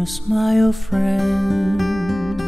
darkness, my old friend.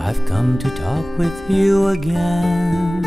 I've come to talk with you again.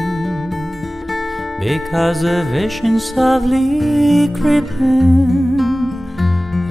Because a vision softly creeping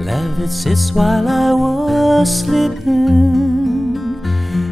left its seats while I was sleeping.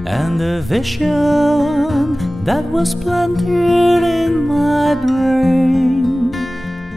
And the vision that was planted in my brain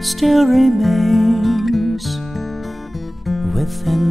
still remains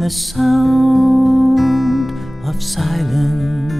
the sound of silence.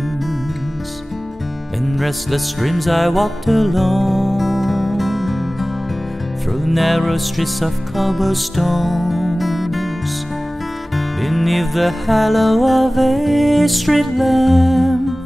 In restless dreams, I walked alone through narrow streets of cobblestones beneath the halo of a street lamp.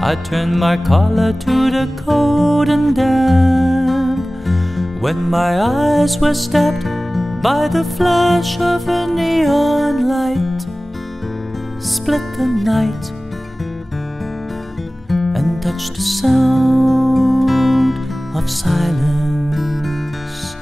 I turned my collar to the cold and damp when my eyes were stabbed by the flash of a neon light. Split the night and touched the sound of silence.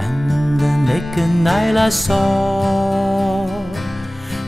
And in the naked night I saw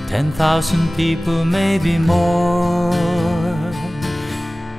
ten thousand people, maybe more.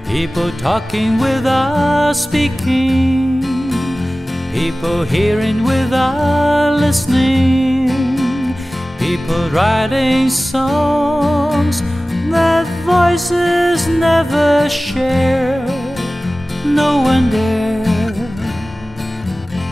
People talking without speaking, people hearing without listening, people writing songs that voices never share. No one dare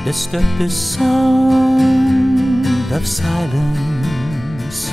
disturb the sound of silence.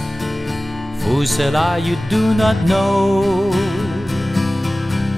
Fool said I, you do not know.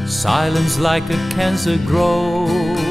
Silence like a cancer grows.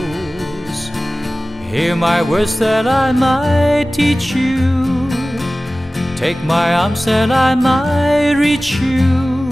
Hear my words that I might teach you. Take my arms that I might reach you.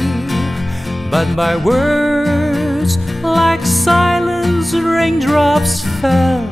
But my words, like silence, raindrops fell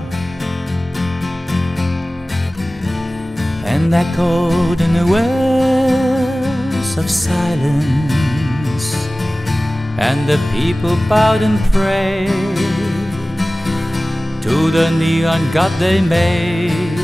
and echoed in the wells of silence. And the people bowed and prayed to the neon god they made.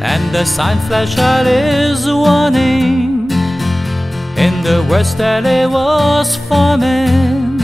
And the sign flashed out his warning in the west that it was forming.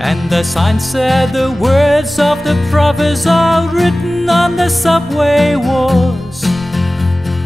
And the sign said the words of the prophets are written on the subway walls,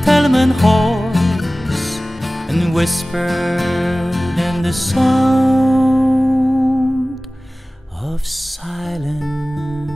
tenement halls, and whispered in the sound of silence.